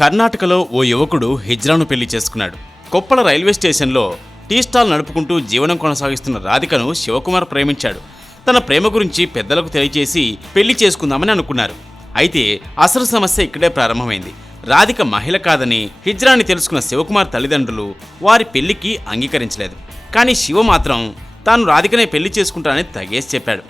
కర్ణాటకలో ఓ యువకుడు హిజ్రాను పెళ్ళి చేసుకున్నాడు. కొప్పల రైల్వే స్టేషన్లో టీ స్టాల్ నడుపుకుంటూ జీవనం కొనసాగిస్తున్న రాధికను శివకుమార్ ప్రేమించాడు. తన ప్రేమ గురించి పెద్దలకు తెలియజేసి పెళ్ళి చేసుకుందామని అనుకున్నారు. అయితే అసలు సమస్య ఇక్కడే ప్రారంభమైంది. రాధిక మహిళ కాదని హిజ్రాని తెలుసుకున్న శివకుమార్ తల్లిదండ్రులు వారి పెళ్ళికి అంగీకరించలేదు. కానీ శివ మాత్రం తాను రాధికనే పెళ్ళి చేసుకుంటానని తగేసి చెప్పాడు.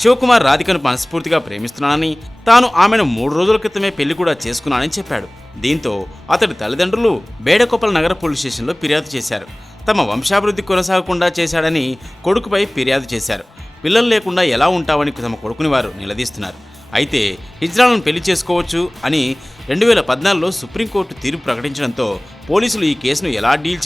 శివకుమార్ రాధికను మనస్ఫూర్తిగా ప్రేమిస్తున్నానని తాను ఆమెను మూడు రోజుల క్రితమే పెళ్ళి కూడా చేసుకున్నానని చెప్పాడు. దీంతో అతడి తల్లిదండ్రులు బేడకొప్పల నగర పోలీస్ స్టేషన్లో ఫిర్యాదు చేశారు. తమ వంశాభివృద్ధి కొనసాగకుండా చేశాడని కొడుకుపై ఫిర్యాదు చేశారు. పిల్లలు లేకుండా ఎలా ఉంటావని తమ కొడుకుని వారు నిలదీస్తున్నారు. అయితే హిజ్రాలను పెళ్ళి చేసుకోవచ్చు అని రెండు వేల పద్నాలుగులో సుప్రీంకోర్టు తీర్పు ప్రకటించడంతో పోలీసులు ఈ కేసును ఎలా డీల్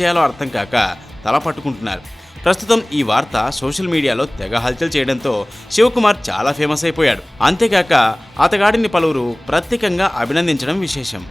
చేయాలో అర్థం కాక తల పట్టుకుంటున్నారు. ప్రస్తుతం ఈ వార్త సోషల్ మీడియాలో తెగ హల్చల్ చేయడంతో శివకుమార్ చాలా ఫేమస్ అయిపోయాడు. అంతేకాక అతగాడిని పలువురు ప్రత్యేకంగా అభినందించడం విశేషం.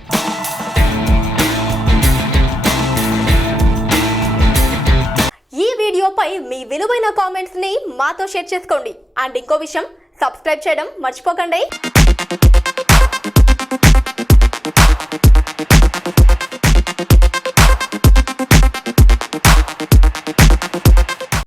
ఈ వీడియోపై మీ విలువైన కామెంట్స్ని మాతో షేర్ చేసుకోండి. అండ్ ఇంకో విషయం సబ్స్క్రైబ్ చేయడం మర్చిపోకండి.